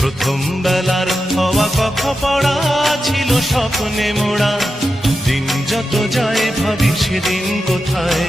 প্রথম বেলার হওয়া কথা পড়া ছিল স্বপ্নে মোড়া। দিন যত যায় ভাবি সেদিন কোথায়?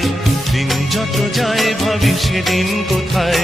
দিন যত যায় ভাবি সেদিন কোথায়?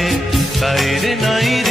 তাই রে নাই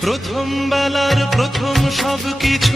প্রথম বেলার প্রথম সব কিছুই